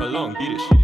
Along, beat it.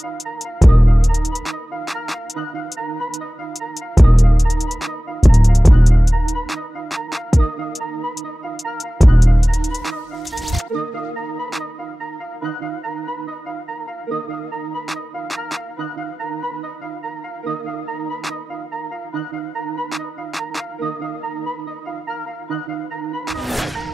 Thank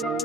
Thank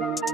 you.